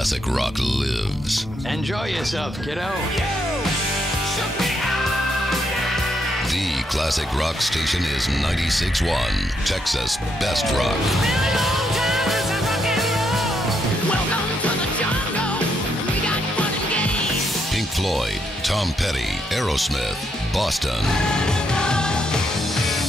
classic rock lives. Enjoy yourself, kiddo. The classic rock station is 96.1, Texas Best Rock. Pink Floyd, Tom Petty, Aerosmith, Boston.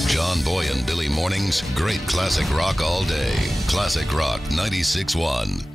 John Boy and Billy Mornings, great classic rock all day. Classic Rock 96.1.